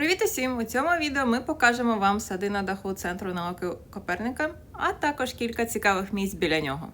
Привіт усім! У цьому відео ми покажемо вам сади на даху Центру науки Коперника, а також кілька цікавих місць біля нього.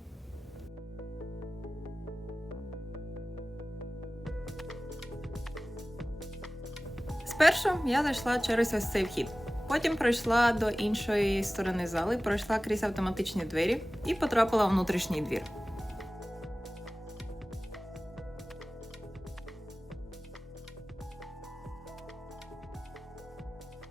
Спершу я зайшла через ось цей вхід. Потім пройшла до іншої сторони зали, пройшла крізь автоматичні двері і потрапила в внутрішній двір.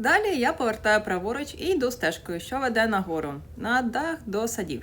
Далі я повертаю праворуч і йду стежкою, що веде нагору, на дах до садів.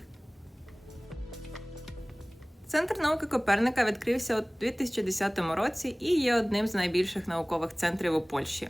Центр науки Коперника відкрився у 2010 році і є одним з найбільших наукових центрів у Польщі.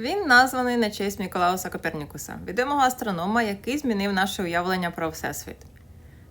Він названий на честь Міколауса Копернікуса, відомого астронома, який змінив наше уявлення про Всесвіт.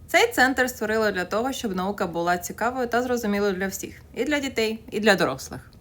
Цей центр створили для того, щоб наука була цікавою та зрозумілою для всіх і для дітей, і для дорослих.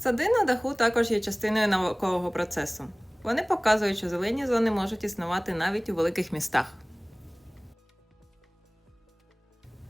Сади на даху також є частиною наукового процесу. Вони показують, що зелені зони можуть існувати навіть у великих містах.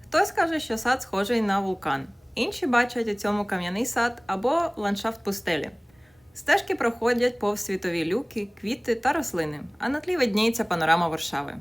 Хтось каже, що сад схожий на вулкан. Інші бачать у цьому кам'яний сад або ландшафт пустелі. Стежки проходять повз світові люки, квіти та рослини, а на тлі видніється панорама Варшави.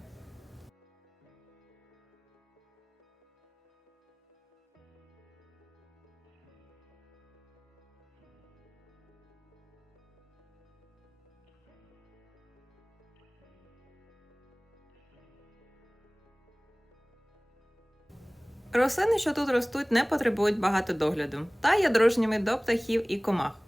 Рослини, що тут ростуть, не потребують багато догляду та є дружніми до птахів і комах.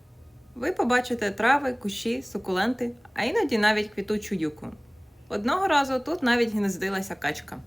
Ви побачите трави, кущі, сукуленти, а іноді навіть квітучу юку. Одного разу тут навіть гнездилася качка.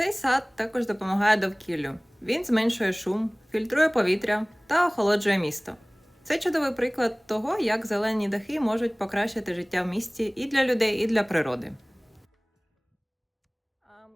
Цей сад також допомагає довкіллю. Він зменшує шум, фільтрує повітря та охолоджує місто. Це чудовий приклад того, як зелені дахи можуть покращити життя в місті і для людей, і для природи. um,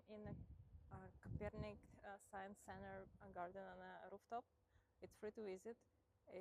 uh, uh, uh. It's free to visit.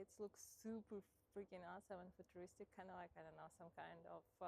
It looks super freaking awesome and futuristic, kind of like I don't know some kind of uh,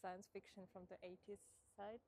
science fiction from the 80s side.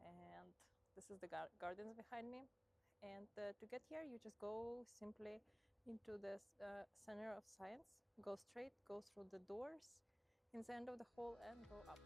And this is the gar- gardens behind me. And uh, to get here, you just go simply into the uh, center of science, go straight, go through the doors in the end of the hall, and go up.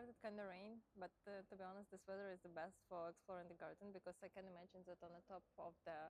Started kind of rain, but uh, to be honest, this weather is the best for exploring the garden because I can imagine that on the top of the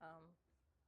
um,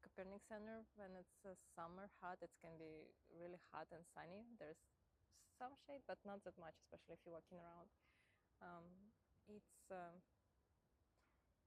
Copernic Center, when it's uh, summer hot, it can be really hot and sunny. There's some shade, but not that much, especially if you're walking around. Um, it's um,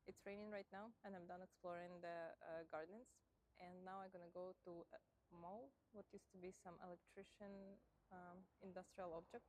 it's raining right now, and I'm done exploring the uh, gardens. And now I'm gonna go to a mall, what used to be some electrician um, industrial object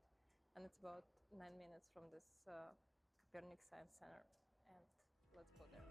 and it's about nine minutes from this uh, Copernic Science Center. And let's go there.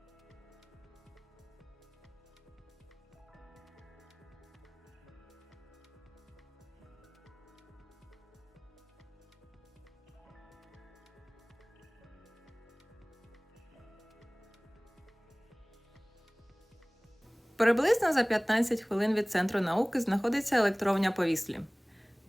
Приблизно за 15 хвилин від центру науки знаходиться електровня Повіслі.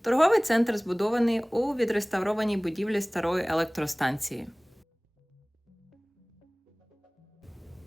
Торговий центр збудований у відреставрованій будівлі старої електростанції.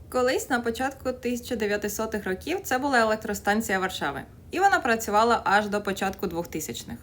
Колись на початку 1900-х років це була електростанція Варшави, і вона працювала аж до початку 2000-х.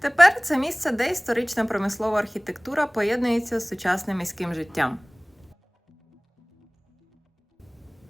Тепер це місце, де історична промислова архітектура поєднується з сучасним міським життям.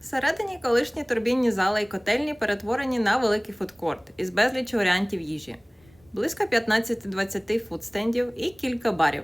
Всередині колишні турбінні зали і котельні перетворені на великий фудкорт із безліч варіантів їжі, близько 15-20 фудстендів і кілька барів.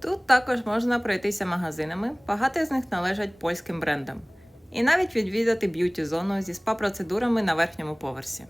Тут також можна пройтися магазинами, багато з них належать польським брендам, і навіть відвідати б'юті-зону зі спа-процедурами на верхньому поверсі.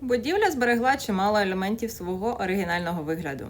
Будівля зберегла чимало елементів свого оригінального вигляду.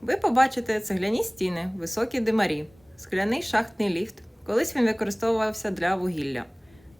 Ви побачите цегляні стіни, високі димарі, скляний шахтний ліфт, колись він використовувався для вугілля,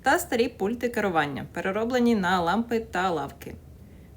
та старі пульти керування, перероблені на лампи та лавки.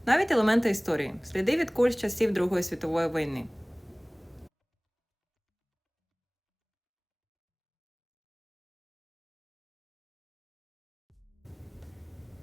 Навіть елементи історії, сліди від куль з часів Другої світової війни.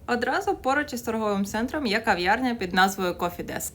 Одразу поруч із торговим центром є кав'ярня під назвою Coffee Desk.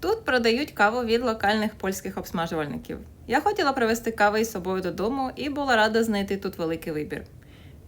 Тут продають каву від локальних польських обсмажувальників. Я хотіла привезти кави із собою додому і була рада знайти тут великий вибір.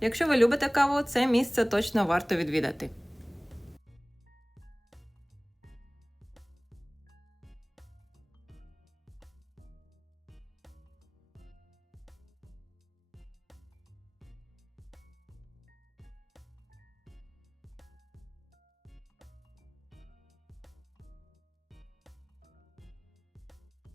Якщо ви любите каву, це місце точно варто відвідати.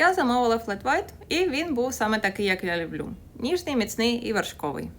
Я замовила Flat White, і він був саме такий, як я люблю: ніжний, міцний і вершковий.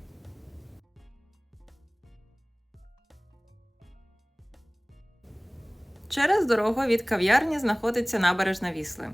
Через дорогу від кав'ярні знаходиться набережна Вісли.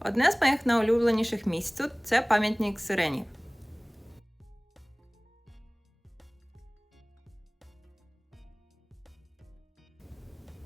Одне з моїх найулюбленіших місць тут це пам'ятник Сирені.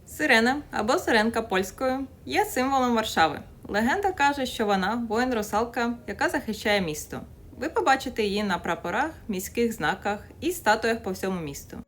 Сирена або сиренка польською є символом Варшави. Легенда каже, що вона воїн-русалка, яка захищає місто. Ви побачите її на прапорах, міських знаках і статуях по всьому місту.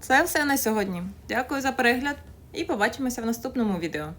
Це все на сьогодні. Дякую за перегляд і побачимося в наступному відео.